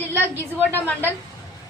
జిల్లా గిజుగొండ మండల్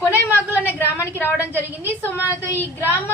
కొనైమాకులు అనే గ్రామానికి రావడం జరిగింది. సో మనతో ఈ గ్రామ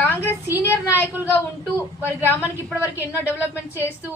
కాంగ్రెస్ సీనియర్ నాయకులుగా ఉంటూ వారి గ్రామానికి ఇప్పటివరకు ఎన్నో డెవలప్మెంట్ చేస్తూ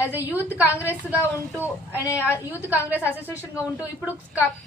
యాజ్ ఎ యూత్ కాంగ్రెస్గా ఉంటూ అనే యూత్ కాంగ్రెస్ అసోసియేషన్గా ఉంటూ ఇప్పుడు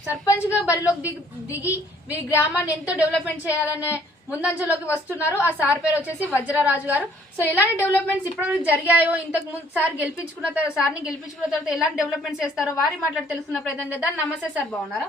సర్పంచ్గా బరిలోకి దిగి దిగి వీరి గ్రామాన్ని ఎంతో డెవలప్మెంట్ చేయాలనే ముందంజలోకి వస్తున్నారు. ఆ సార్ పేరు వచ్చేసి వజ్రరాజు గారు. సో ఎలాంటి డెవలప్మెంట్స్ ఇప్పటివరకు జరిగాయో ఇంతకు ముందు సార్ గెలిపించుకున్న తర్వాత సార్ని గెలిపించుకున్న తర్వాత ఎలాంటి డెవలప్మెంట్స్ చేస్తారో వారి మాట్లాడి తెలుసుకున్న ప్రయత్నం చేద్దాం. నమస్తే సార్ బాగున్నారా?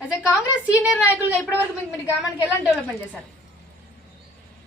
అదే కాంగ్రెస్ సీనియర్ నాయకులుగా ఇప్పటివరకు మీకు మీ గ్రామానికి ఎలాంటి డెవలప్మెంట్ చేశారు?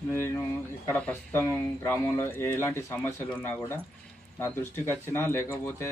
నేను ఇక్కడ ప్రస్తుతం గ్రామంలో ఎలాంటి సమస్యలు ఉన్నా కూడా నా దృష్టికి వచ్చినా లేకపోతే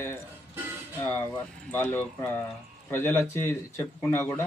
వాళ్ళు ప్ర- ప్రజలు వచ్చి చెప్పుకున్నా కూడా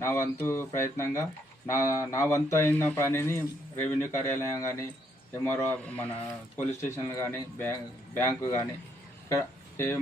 నా వంతు ప్రయత్నంగా నా నా వంతు అయిన పనిని రెవెన్యూ కార్యాలయం కానీ ఎంఆర్ఓ మన పోలీస్ స్టేషన్లు కానీ బ్యాంక్ బ్యాంకు కానీ ఇక్కడ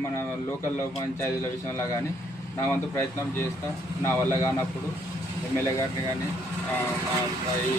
మన లోకల్లో పంచాయతీల విషయంలో కానీ నా వంతు ప్రయత్నం చేస్తా. నా వల్ల కానప్పుడు ఎమ్మెల్యే గారిని కానీ ఈ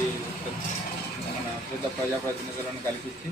మన పెద్ద ప్రజాప్రతినిధులను కల్పించి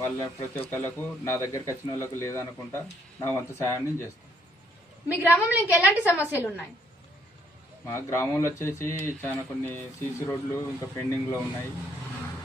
వాళ్ళ ప్రతి ఒక్కళ్ళకు నా దగ్గరికి వచ్చిన వాళ్ళకు లేదనుకుంటా నా వంతు సాయాన్ని చేస్తాను మీ గ్రామంలో ఇంకా ఎలాంటి సమస్యలు ఉన్నాయి? మా గ్రామంలో వచ్చేసి చాలా కొన్ని సీసీ రోడ్లు ఇంకా పెండింగ్లో ఉన్నాయి.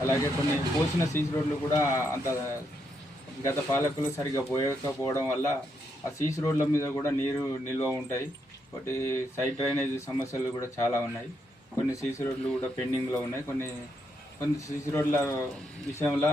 అలాగే కొన్ని పోసిన సీసీ రోడ్లు కూడా అంత గత పాలకులు సరిగ్గా పోయకపోవడం వల్ల ఆ సీసీ రోడ్ల మీద కూడా నీరు నిల్వ ఉంటాయి. ఒకటి సైడ్ డ్రైనేజీ సమస్యలు కూడా చాలా ఉన్నాయి. కొన్ని సీసీ రోడ్లు కూడా పెండింగ్లో ఉన్నాయి. కొన్ని కొన్ని సీసీ రోడ్ల విషయంలో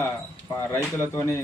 రైతులతోనే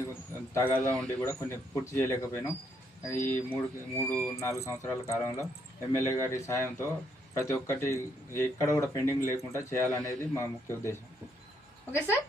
తగాదా ఉండి కూడా కొన్ని పూర్తి చేయలేకపోయినాం. ఈ మూడు మూడు నాలుగు సంవత్సరాల కాలంలో ఎమ్మెల్యే గారి సాయంతో ప్రతి ఒక్కటి ఎక్కడ కూడా పెండింగ్ లేకుండా చేయాలనేది మా ముఖ్య ఉద్దేశం. Okay sir?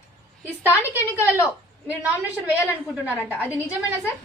ఈ స్థానిక ఎన్నికలలో మీరు నామినేషన్ వేయాలనుకుంటున్నారంట. అది నిజమేనా సార్?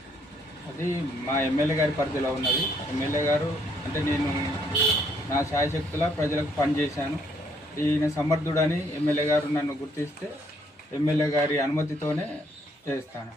అది మా ఎమ్మెల్యే గారి పరిధిలో ఉన్నది. ఎమ్మెల్యే గారు అంటే నేను నా శాయశక్తుల ప్రజలకు పనిచేశాను ఈయన సమర్థుడని ఎమ్మెల్యే గారు నన్ను గుర్తిస్తే ఎమ్మెల్యే గారి అనుమతితోనే చేస్తాను.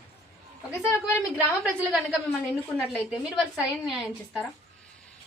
ఓకే సార్ ఒకవేళ మీ గ్రామ ప్రజలు కనుక మిమ్మల్ని ఎన్నుకున్నట్లయితే మీరు వారికి సరైన న్యాయం చేస్తారా?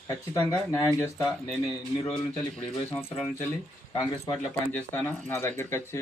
ఖచ్చితంగా న్యాయం చేస్తా. నేను ఇన్ని రోజుల నుంచి ఇప్పుడు ఇరవై సంవత్సరాల నుంచి కాంగ్రెస్ పార్టీలో పనిచేస్తానా? నా దగ్గరికి వచ్చి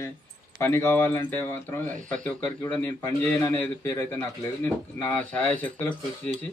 పని కావాలంటే మాత్రం ప్రతి ఒక్కరికి కూడా నేను పని చేయను అనేది పేరు అయితే నాకు లేదు. నేను నా శాయశక్తులకు కృషి చేసి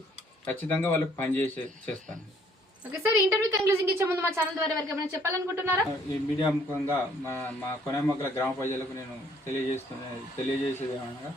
ఖచ్చితంగా వాళ్ళకి పని చేసే చేస్తాను. ఓకే సార్ ఇంటర్వ్యూ కంక్లూజింగ్ ఇచ్చే ముందు మా ఛానల్ ద్వారా ఎవరికి ఏమైనా చెప్పాలనుకుంటున్నారా? ఈ మీడియా ముఖంగా మా మా కొనమగ్గల గ్రామ ప్రజలకు నేను తెలియజేస్తున్న తెలియజేసేది ఏమనగా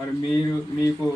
మరి మీరు మీకు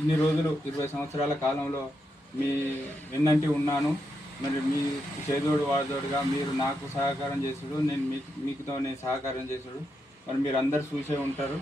ఇన్ని రోజులు ఇరవై సంవత్సరాల కాలంలో మీ వెన్నంటి ఉన్నాను. మరి మీ చేదోడు వాదోడుగా మీరు నాకు సహకారం చేసుడు నేను మీ మీకుతో నేను సహకారం చేసుడు మరి మీరు అందరు చూసే ఉంటారు.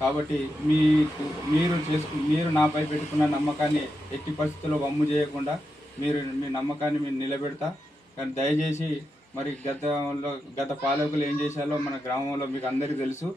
కాబట్టి మీకు మీరు చేసుకు మీరు నాపై పెట్టుకున్న నమ్మకాన్ని ఎట్టి పరిస్థితుల్లో వమ్ము చేయకుండా మీరు మీ నమ్మకాన్ని మీరు నిలబెడతా. కానీ దయచేసి మరి గతంలో గత పాలకులు ఏం చేశారో మన గ్రామంలో మీకు అందరికీ తెలుసు.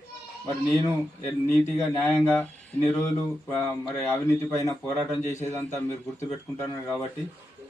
మరి నేను నీతిగా న్యాయంగా ఇన్ని రోజులు మరి అవినీతి పైన పోరాటం చేసేదంతా మీరు గుర్తుపెట్టుకుంటున్నారు కాబట్టి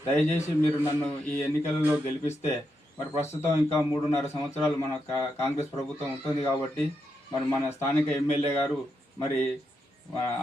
దయచేసి మీరు నన్ను ఈ ఎన్నికలలో గెలిపిస్తే మరి ప్రస్తుతం ఇంకా మూడున్నర సంవత్సరాలు మన కాంగ్రెస్ ప్రభుత్వం ఉంటుంది కాబట్టి మరి మన స్థానిక ఎమ్మెల్యే గారు మరి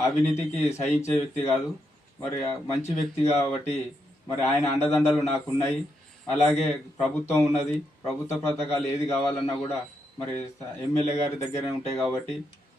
అవినీతికి సహించే వ్యక్తి కాదు. మరి మంచి వ్యక్తి కాబట్టి మరి ఆయన అండదండలు నాకున్నాయి. అలాగే ప్రభుత్వం ఉన్నది. ప్రభుత్వ పథకాలు ఏది కావాలన్నా కూడా మరి ఎమ్మెల్యే గారి దగ్గరే ఉంటాయి కాబట్టి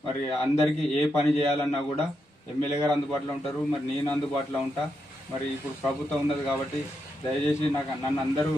మరి అందరికీ ఏ పని చేయాలన్నా కూడా ఎమ్మెల్యే గారు అందుబాటులో ఉంటారు మరి నేను అందుబాటులో ఉంటా. మరి ఇప్పుడు ప్రభుత్వం ఉన్నది కాబట్టి దయచేసి నాకు నన్ను అందరూ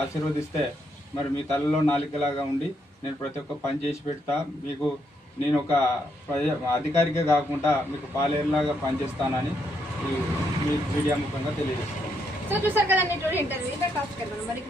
ఆశీర్వదిస్తే మరి మీ తలలో నాలికలాగా ఉండి నేను ప్రతి ఒక్క పని చేసి పెడతా. మీకు నేను ఒక ప్రజా అధికారిగా కాకుండా మీకు పాలేరులాగా పనిచేస్తానని మీ మీడియా ముఖంగా తెలియజేస్తాను. సో చూసారు కదా ఇంటర్వ్యూ మరి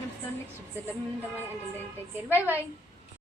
నెక్స్ట్ బై బై.